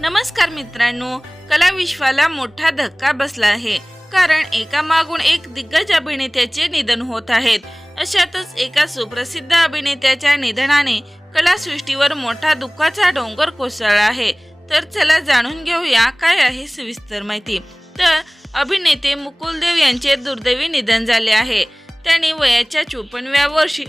नमस्कार मित्रांनो कला विश्वाला मोठा धक्का बसला आहे. कारण एका मागून एक दिग्गज अभिनेत्याचे निधन होत आहेत. अशातच एका सुप्रसिद्ध अभिनेत्याच्या निधनाने कलासृष्टीवर मोठा दुःखाचा डोंगर कोसळला आहे. तर चला जाणून घेऊया काय आहे सविस्तर माहिती. तर अभिनेते मुकुलदेव यांचे दुर्दैवी निधन झाले आहे. त्यांनी वयाच्या चोपन्नव्या वर्षी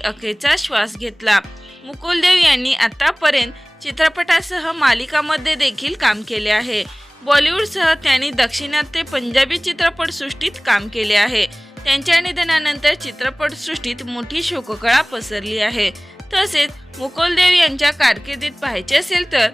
अखेरचा श्वास घेतला. मुकुलदेव यांनी आतापर्यंत चित्रपटासह मालिकामध्ये देखील काम केले आहे. बॉलिवूडसह त्यांनी दक्षिणात्य पंजाबी चित्रपटसृष्टीत काम केले आहे. त्यांच्या निधनानंतर चित्रपटसृष्टीत मोठी शोककळा पसरली आहे. तसेच मुकुलदेव यांच्या कारकिर्दीत पाहायचे असेल तर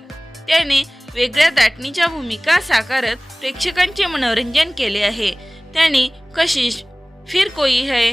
त्यांनी वेगळ्या दाटणीच्या भूमिका साकारत प्रेक्षकांचे मनोरंजन केले आहे. त्यांनी कशिश फिर कोई है?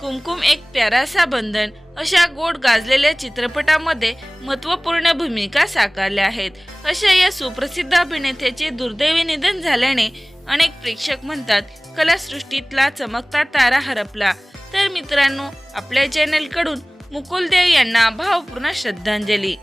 कुमकुम एक प्यारासा बंधन अशा गोड गाजलेल्या चित्रपटामध्ये महत्त्वपूर्ण भूमिका साकारल्या आहेत. अशा या सुप्रसिद्ध अभिनेत्याचे दुर्दैवी निधन झाल्याने अनेक प्रेक्षक म्हणतात कलासृष्टीतला चमकता तारा हरपला. तर मित्रांनो आपल्या चॅनलकडून मुकुल देव यांना भावपूर्ण श्रद्धांजली.